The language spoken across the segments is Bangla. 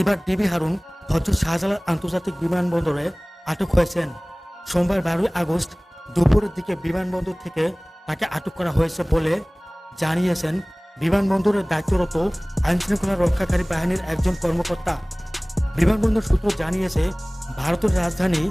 এবার ডিবি হারুন হজরত শাহজালাল আন্তর্জাতিক বিমানবন্দরে আটক হয়েছেন। সোমবার বারোই আগস্ট দুপুরের দিকে বিমানবন্দর থেকে তাকে আটক করা হয়েছে বলে জানিয়েছেন বিমানবন্দরের দায়িত্বরত আইনশৃঙ্খলা রক্ষাকারী বাহিনীর একজন কর্মকর্তা। বিমানবন্দর সূত্র জানিয়েছে, ভারতের রাজধানী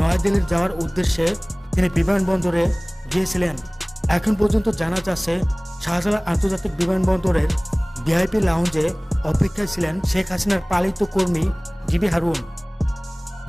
নয়াদিল্লির যাওয়ার উদ্দেশ্যে তিনি বিমানবন্দরে গিয়েছিলেন। এখন পর্যন্ত জানা যাচ্ছে, শাহজালাল আন্তর্জাতিক বিমানবন্দরের ভিআইপি লাউঞ্জে অপেক্ষায় ছিলেন শেখ হাসিনার পালিত কর্মী জিবি হারুন।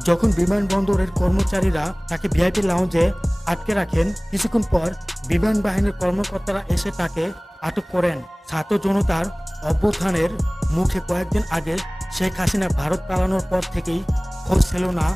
যখন বিমানবন্দরের কর্মচারীরা তাকে ভিআইপি লাউঞ্জে আটকে রাখেন, কিছুক্ষণ পর বিমান বাহিনীর কর্মকর্তারা এসে তাকে আটক করেন। ছাত্র জনতার অভ্যুত্থানের মুখে কয়েকদিন আগে শেখ হাসিনা ভারত পালানোর পর থেকেই খোঁজ ছিল না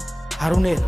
হারুনের।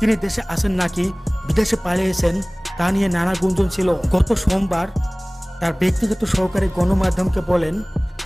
তিনি দেশে আসেন নাকি বিদেশে পালিয়েছেন তা নিয়ে নানা গুঞ্জন ছিল। গত সোমবার তার ব্যক্তিগত সহকারী গণমাধ্যমকে বলেন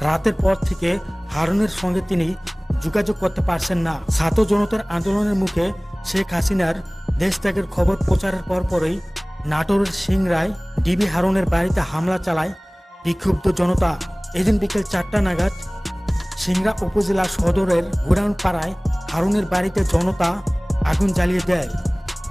রাতের পর থেকে হারুনের সঙ্গে তিনি যোগাযোগ করতে পারছেন না। ছাত্র জনতার আন্দোলনের মুখে শেখ হাসিনার দেশ ত্যাগের খবর প্রচারের পর পরপরই নাটোরের সিংরায় ডিবি হারুনের বাড়িতে হামলা চালায় বিক্ষুব্ধ জনতা। এদিন বিকেল চারটা নাগাদ সিংরা উপজেলা সদরের গোডাউন পাড়ায় হারুনের বাড়িতে জনতা আগুন জ্বালিয়ে দেয়।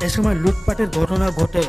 এ সময় লুটপাটের ঘটনা ঘটে।